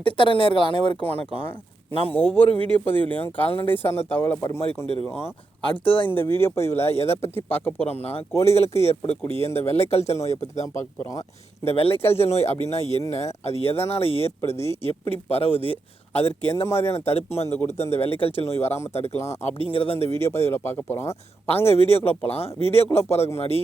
கட்டித்தர நேர்கள் அனைவருக்கும் வணக்கம். நாம் ஒவ்வொரு வீடியோ பதிவுலையும் கால்நடை சார்ந்த தகவலை பரிமாறி கொண்டிருக்கிறோம். அடுத்ததாக இந்த வீடியோ பதிவில் எதை பற்றி பார்க்க போகிறோம்னா கோழிகளுக்கு ஏற்படக்கூடிய இந்த வெள்ளைக்காய்ச்சல் நோயை பற்றி தான் பார்க்க போகிறோம் இந்த வெள்ளைக்காய்ச்சல் நோய் அப்படின்னா என்ன? அது எதனால் ஏற்படுது? எப்படி பரவுது? அதற்கு எந்த மாதிரியான தடுப்பு மருந்து கொடுத்து அந்த வெள்ளைக்காய்ச்சல் நோய் வராமல் தடுக்கலாம் அப்படிங்கிறத இந்த வீடியோ பதிவில் பார்க்க போகிறோம் வாங்க வீடியோக்குள்ளே போகலாம் வீடியோக்குள்ளே போகிறதுக்கு முன்னாடி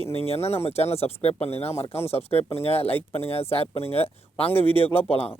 நீங்கள் என்ன நம்ம சேனலை சப்ஸ்கிரைப் பண்ணலைன்னா மறக்காமல் சப்ஸ்கிரைப் பண்ணுங்கள் லைக் பண்ணுங்கள் ஷேர் பண்ணுங்கள் வாங்க வீடியோக்குள்ளே போகலாம்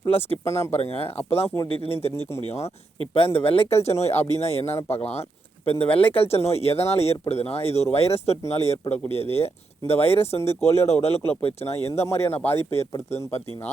ஃபுல்லாக ஸ்கிப் பண்ணால் பாருங்கள் அப்போ தான் ஃபுல் டீட்டெயிலையும் தெரிஞ்சுக்க முடியும். இப்போ இந்த வெள்ளைக்கல்ச்சல் நோய் அப்படின்னா என்னென்னு பார்க்கலாம். இப்போ இந்த வெள்ளைக்கல்ச்சல் நோய் எதனால் ஏற்படுதுன்னா இது ஒரு வைரஸ் தொற்றினால் ஏற்படக்கூடியது. இந்த வைரஸ் வந்து கோழியோட உடலுக்குள்ளே போயிடுச்சுன்னா எந்த மாதிரியான பாதிப்பை ஏற்படுத்துதுன்னு பார்த்தீங்கன்னா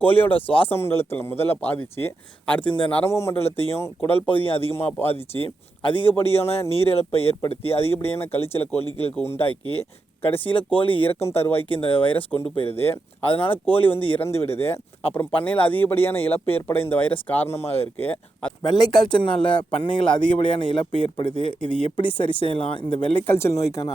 கோழியோட சுவாச மண்டலத்தில் முதல்ல பாதிச்சு அடுத்து இந்த நரம்பு மண்டலத்தையும் குடல் பகுதியும் அதிகமாக பாதித்து அதிகப்படியான நீரிழப்பை ஏற்படுத்தி அதிகப்படியான கழிச்சலை கோழிகளுக்கு உண்டாக்கி கடைசியில் கோழி இறக்கும் தருவாய்க்கு இந்த வைரஸ் கொண்டு போயிடுது அதனால் கோழி வந்து இறந்து விடுது. அப்புறம் பண்ணையில் அதிகப்படியான இழப்பு ஏற்பட இந்த வைரஸ் காரணமாக இருக்குது வெள்ளைக்காய்ச்சல்னால பண்ணைகள் அதிகப்படியான இழப்பு ஏற்படுது. இது எப்படி சரி செய்யலாம்? இந்த வெள்ளைக்காய்ச்சல் நோய்க்கான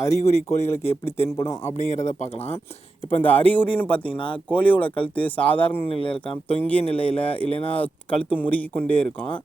அறிகுறி கோழிகளுக்கு எப்படி தென்படும் அப்படிங்கிறத பார்க்கலாம். இப்போ இந்த அறிகுறின்னு பார்த்தீங்கன்னா கோழியோட கழுத்து சாதாரண நிலையில் இருக்கலாம். தொங்கிய நிலையில் இல்லைன்னா கழுத்து முறுகி கொண்டே இருக்கும்.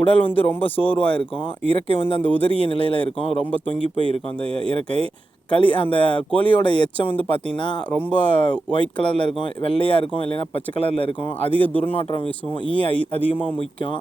உடல் வந்து ரொம்ப சோர்வாக இருக்கும். இறக்கை வந்து அந்த உதறிய நிலையில் இருக்கும். ரொம்ப தொங்கி போய் இருக்கும் அந்த இறக்கை. களி அந்த கோழியோட எச்சம் வந்து பார்த்திங்கன்னா ரொம்ப ஒயிட் கலரில் இருக்கும் வெள்ளையாக இருக்கும் இல்லைன்னா பச்சை கலரில் இருக்கும். அதிக துர்நாற்றம் வீசும் ஈ ஐ அதிகமாக முய்க்கும்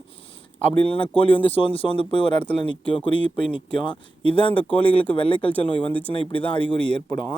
அப்படி இல்லைன்னா கோழி வந்து சோர்ந்து சோர்ந்து போய் ஒரு இடத்துல நிற்கும் குறுகி போய் நிற்கும் இதுதான் இந்த கோழிகளுக்கு வெள்ளைக்கல்ச்சல் நோய் வந்துச்சுன்னா இப்படி தான் அறிகுறி ஏற்படும்.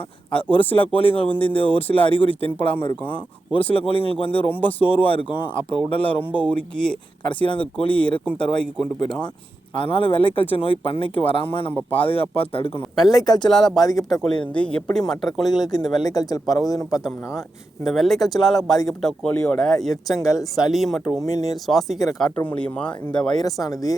ஒரு சில கோழிகள் வந்து இந்த ஒரு சில அறிகுறி தென்படாமல் இருக்கும். ஒரு சில கோழிங்களுக்கு வந்து ரொம்ப சோர்வாக இருக்கும். அப்புறம் உடலை ரொம்ப உருக்கி கடைசியில் அந்த கோழி இறக்கும் தருவாய்க்கு கொண்டு போயிடும். அதனால் வெள்ளைக்கல்ச்சல் நோய் பண்ணைக்கு வராமல் நம்ம பாதுகாப்பாக தடுக்கணும். வெள்ளைக்கல்ச்சலால் பாதிக்கப்பட்ட கோழி வந்து எப்படி மற்ற கோழிகளுக்கு இந்த வெள்ளைக்கல்ச்சல் பரவுதுன்னு பார்த்தோம்னா இந்த வெள்ளைக்கல்ச்சலால் பாதிக்கப்பட்ட கோழியோட எச்சங்கள் சளி மற்றும் உமிழ்நீர் சுவாசிக்கிற காற்று மூலியமாக இந்த வைரஸானது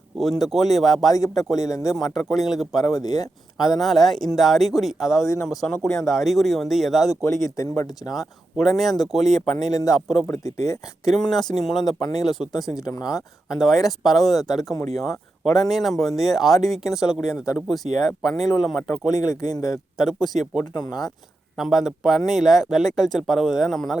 இந்த கோழி வ- பாதிக்கப்பட்ட கோழியிலேருந்து மற்ற கோழிங்களுக்கு பரவுது. அதனால் இந்த அறிகுறி அதாவது நம்ம சொல்லக்கூடிய அந்த அறிகுறி வந்து ஏதாவது கோழிக்கு தென்பட்டுச்சுன்னா உடனே அந்த கோழியை பண்ணையிலேருந்து அப்புறப்படுத்திட்டு கிருமிநாசினி மூலம் அந்த பண்ணைகளை சுத்தம் செஞ்சிட்டோம்னா அந்த வைரஸ் பரவுவதை தடுக்க முடியும். உடனே நம்ம வந்து ஆர்டிவிக்குன்னு சொல்லக்கூடிய அந்த தடுப்பூசியை பண்ணையில் உள்ள மற்ற கோழிகளுக்கு இந்த தடுப்பூசியை போட்டுட்டோம்னா நம்ம அந்த பண்ணையில் வெள்ளைக்கல்ச்சல் பரவுவதை நம்மளால்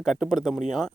கட்டுப்படுத்த முடியும்.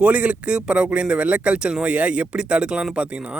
கோழிகளுக்கு பரவக்கூடிய இந்த வெள்ளைக்கல்ச்சல் நோயை எப்படி தடுக்கலாம்னு பார்த்தீங்கன்னா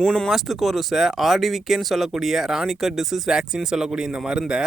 மூணு மாதத்துக்கு ஒரு ச ஆர்டிவிக்கேன்னு சொல்லக்கூடிய ராணிக்கட் டிசீஸ் வேக்சின் சொல்லக்கூடிய இந்த மருந்தை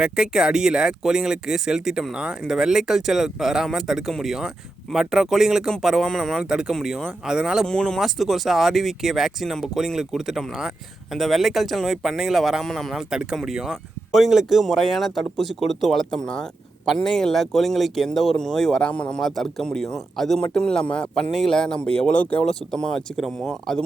ரெக்கைக்கு அடியில் கோழிங்களுக்கு செலுத்திட்டோம்னா இந்த வெள்ளைக்கல்ச்சல் வராமல் தடுக்க முடியும். மற்ற கோழிங்களுக்கும் பரவாமல் நம்மளால் தடுக்க முடியும். அதனால் மூணு மாதத்துக்கு ஒரு ச ஆர்டிவிகே வேக்சின் நம்ம கோழிங்களுக்கு கொடுத்துட்டோம்னா அந்த வெள்ளைக்கல்ச்சல் நோய் பண்ணைகளை வராமல் நம்மளால் தடுக்க முடியும். கோழிங்களுக்கு முறையான தடுப்பூசி கொடுத்து வளர்த்தோம்னா பண்ணைகளில் கோழிங்களுக்கு எந்த ஒரு நோய் வராமல் நம்மளால் தடுக்க முடியும். அது மட்டும் இல்லாமல் பண்ணைகளை நம்ம எவ்வளோக்கு எவ்வளோ சுத்தமாக வச்சுக்கிறோமோ அது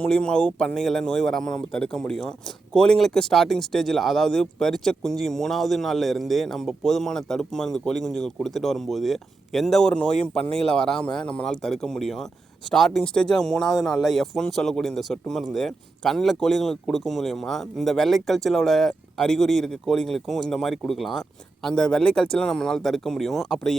மூலியமாகவும் பண்ணைகளை நோய் வராமல் நம்ம தடுக்க முடியும். கோழிங்களுக்கு ஸ்டார்டிங் ஸ்டேஜில் அதாவது பறிச்ச குஞ்சு மூணாவது நாளில் இருந்து நம்ம போதுமான தடுப்பு மருந்து கோழி குஞ்சுகள் கொடுத்துட்டு வரும்போது எந்த ஒரு நோயும் பண்ணையில் வராமல் நம்மளால் தடுக்க முடியும். ஸ்டார்டிங் ஸ்டேஜில் மூணாவது நாளில் எஃப் ஒன் சொல்லக்கூடிய இந்த சொட்டு மருந்து கண்ணில் கோழிங்களுக்கு கொடுக்க மூலயமா இந்த வெள்ளைக்கல்ச்சலோட அறிகுறி இருக்க கோழிங்களுக்கும் இந்த மாதிரி கொடுக்கலாம். அந்த வெள்ளைக்கல்ச்சலை நம்மளால் தடுக்க முடியும். அப்புறம்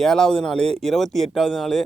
ஏழாவது நாள் இருபத்தி எட்டாவது நாள்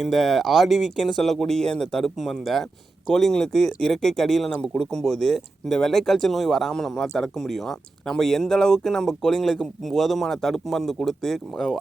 இந்த ஆர்டிவிக்கேன்னு சொல்லக்கூடிய இந்த தடுப்பு மருந்தை கோழிங்களுக்கு இறக்கைக்கு அடியில் நம்ம கொடுக்கும்போது இந்த வெள்ளைக்காய்ச்சல் நோய் வராமல் நம்மளால் தடுக்க முடியும். நம்ம எந்த அளவுக்கு நம்ம கோழிங்களுக்கு போதுமான தடுப்பு மருந்து கொடுத்து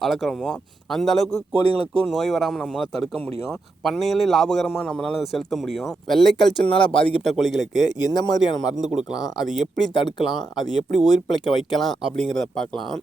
வளர்க்குறோமோ அந்த அளவுக்கு கோழிங்களுக்கும் நோய் வராமல் நம்மளால் தடுக்க முடியும். பண்ணைகளில் லாபகரமாக நம்மளால் செலுத்த முடியும். வெள்ளைக்காய்ச்சல்னால் பாதிக்கப்பட்ட கோழிகளுக்கு எந்த மாதிரியான மருந்து கொடுக்கலாம் அது எப்படி தடுக்கலாம் அது எப்படி உயிர் பிழைக்க வைக்கலாம் அப்படிங்கிறத பார்க்கலாம்.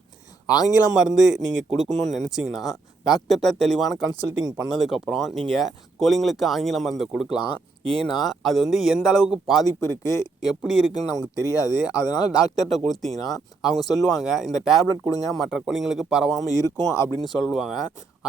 ஆங்கில மருந்து நீங்கள் கொடுக்கணும்னு நினச்சிங்கன்னா டாக்டர்கிட்ட தெளிவான கன்சல்டிங் பண்ணதுக்கப்புறம் நீங்கள் கோழிங்களுக்கு ஆங்கில மருந்தை கொடுக்கலாம். ஏன்னா அது வந்து எந்த அளவுக்கு பாதிப்பு இருக்குது எப்படி இருக்குதுன்னு நமக்கு தெரியாது. அதனால் டாக்டர்கிட்ட கொடுத்தீங்கன்னா அவங்க சொல்லுவாங்க இந்த டேப்லெட் கொடுங்க மற்ற கோழிங்களுக்கு பரவாமல் இருக்கும் அப்படின்னு சொல்லுவாங்க.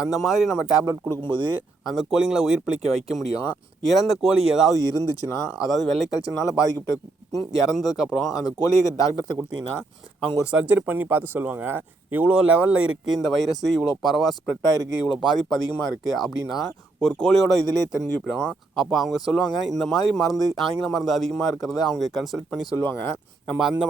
அந்த மாதிரி நம்ம டேப்லெட் கொடுக்கும்போது அந்த கோழிங்களை உயிர் பிழைக்க வைக்க முடியும். இறந்த கோழி ஏதாவது இருந்துச்சுன்னா அதாவது வெள்ளைக்கல்ச்சனால பாதிக்கப்பட்ட இறந்ததுக்கப்புறம் அந்த கோழியை டாக்டர்கிட்ட கொடுத்தீங்கன்னா அவங்க ஒரு சர்ஜரி பண்ணி பார்த்து சொல்லுவாங்க இவ்வளோ லெவலில் இருக்குது இந்த வைரஸ் இவ்வளோ பரவா ஸ்ப்ரெட் ஆகிருக்கு இவ்வளோ பாதிப்பு அதிகமாக இருக்குது அப்படின்னா ஒரு கோழியோட இதிலே போயிடும் அப்போ அவங்க சொல்லுவாங்க இந்த மாதிரி மருந்து ஆங்கில மருந்து அதிகமாக இருக்கிறத அவங்க கன்சல்ட் பண்ணி சொல்லுவாங்க. நம்ம அந்த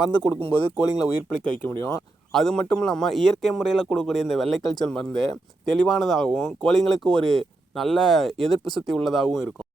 மருந்து கொடுக்கும்போது கோழிங்களை உயிர் பிழைக்க வைக்க முடியும். அது மட்டும் இல்லாமல் இயற்கை முறையில் கொடுக்கக்கூடிய இந்த வெள்ளைக்கல்ச்சல் மருந்து தெளிவானதாகவும் கோழிங்களுக்கு ஒரு நல்ல எதிர்ப்பு சக்தி உள்ளதாகவும் இருக்கும்.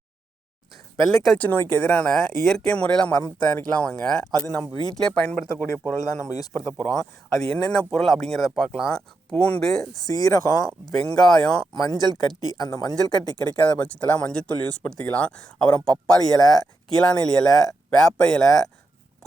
வெள்ளைக்கல்ச்சி நோய்க்கு எதிரான இயற்கை முறையில் மருந்து தயாரிக்கலாம் வாங்க. அது நம்ம வீட்டிலே பயன்படுத்தக்கூடிய பொருள் தான் நம்ம யூஸ் படுத்த போகிறோம் அது என்னென்ன பொருள் அப்படிங்கிறத பார்க்கலாம். பூண்டு சீரகம் வெங்காயம் மஞ்சள் கட்டி. அந்த மஞ்சள் கட்டி கிடைக்காத பட்சத்தில் மஞ்சள் தூள் யூஸ் படுத்திக்கலாம். அப்புறம் பப்பாளி இலை கீழாநெல்லி இலை வேப்ப இலை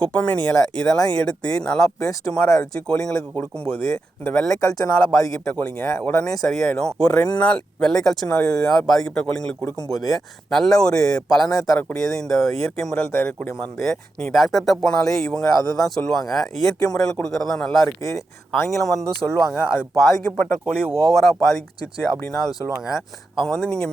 குப்பமேனி இலை இதெல்லாம் எடுத்து நல்லா பேஸ்ட்டு மாதிரி அரைச்சி கோழிங்களுக்கு கொடுக்கும்போது இந்த வெள்ளை கல்ச்சனால் பாதிக்கப்பட்ட கோழிங்க உடனே சரியாயிடும். ஒரு ரெண்டு நாள் வெள்ளை கல்ச்சனால் பாதிக்கப்பட்ட கோழிங்களுக்கு கொடுக்கும்போது நல்ல ஒரு பலனை தரக்கூடியது இந்த இயற்கை முறையில் தரக்கூடிய மருந்து. நீங்கள் டாக்டர்கிட்ட போனாலே இவங்க அதை தான் சொல்லுவாங்க. இயற்கை முறையில் கொடுக்குறது தான் நல்லா இருக்குது ஆங்கில மருந்தும் சொல்லுவாங்க. அது பாதிக்கப்பட்ட கோழி ஓவராக பாதிச்சிச்சு அப்படின்னா அது சொல்லுவாங்க. அவங்க வந்து நீங்கள்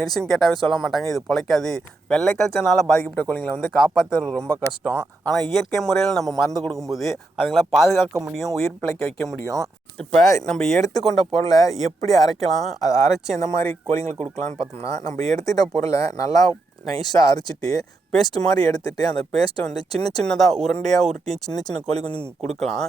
மெடிசின் கேட்டாவே சொல்ல மாட்டாங்க. இது பிழைக்காது. வெள்ளை கல்ச்சனால் பாதிக்கப்பட்ட கோழிங்களை வந்து காப்பாற்றுறது ரொம்ப கஷ்டம். ஆனால் இயற்கை முறையில் நம்ம மருந்து கொடுக்கும்போது அதுங்களை பாதுகாக்க முடியும் உயிர் பிழைக்க வைக்க முடியும். இப்போ நம்ம எடுத்துக்கொண்ட பொருளை எப்படி அரைக்கலாம்? அதை அரைச்சி எந்த மாதிரி கோழிங்களுக்கு கொடுக்கலான்னு பார்த்தோம்னா நம்ம எடுத்துக்கிட்ட பொருளை நல்லா நைஸாக அரைச்சிட்டு பேஸ்ட் மாதிரி எடுத்துகிட்டு அந்த பேஸ்ட்டை வந்து சின்ன சின்னதாக உருண்டையாக உருட்டி சின்ன சின்ன கோழி கொஞ்சம் கொடுக்கலாம்.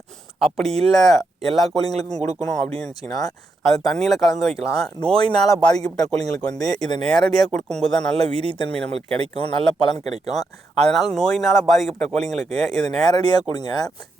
அப்படி இல்லை எல்லா கோழிங்களுக்கும் கொடுக்கணும் அப்படின்னு நினச்சிங்கன்னா அதை தண்ணியில் கலந்து வைக்கலாம். நோயினால் பாதிக்கப்பட்ட கோழிங்களுக்கு வந்து இதை நேரடியாக கொடுக்கும்போது தான் நல்ல வீரியத்தன்மை நம்மளுக்கு கிடைக்கும் நல்ல பலன் கிடைக்கும். அதனால் நோயினால் பாதிக்கப்பட்ட கோழிங்களுக்கு இதை நேரடியாக கொடுங்க.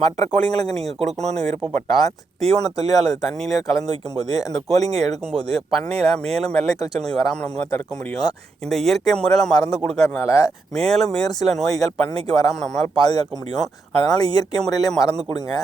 மற்ற கோழிங்களுக்கு நீங்கள் கொடுக்கணும்னு விருப்பப்பட்டால் தீவனத்துலேயோ அல்லது தண்ணியிலையோ கலந்து வைக்கும்போது அந்த கோழிங்க எடுக்கும்போது பண்ணையில் மேலும் வெள்ளை கல்ச்சல் நோய் வராமல் நம்மளால் தடுக்க முடியும். இந்த இயற்கை முறையில் மருந்து கொடுக்கறதுனால மேலும் மேலும் வேறு சில நோய்கள் பண்ணைக்கு வராமல் நம்மளால் பாதுகாக்க முடியும். அதனால் இயற்கை முறையிலே மறந்து கொடுங்க.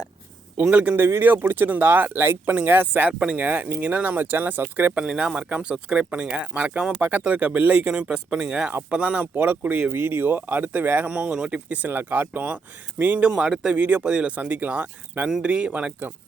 உங்களுக்கு இந்த வீடியோ பிடிச்சிருந்தா லைக் பண்ணுங்கள் ஷேர் பண்ணுங்கள் நீங்கள் என்ன நம்ம சேனலை சப்ஸ்கிரைப் பண்ணலைன்னா மறக்காமல் சப்ஸ்கிரைப் பண்ணுங்கள் மறக்காமல் பக்கத்தில் இருக்க பெல் ஐக்கனையும் ப்ரெஸ் பண்ணுங்கள் அப்போ தான் நான் போடக்கூடிய வீடியோ அடுத்து வேகமாக உங்கள் நோட்டிஃபிகேஷனில் காட்டும். மீண்டும் அடுத்த வீடியோ பதிவில் சந்திக்கலாம். நன்றி வணக்கம்.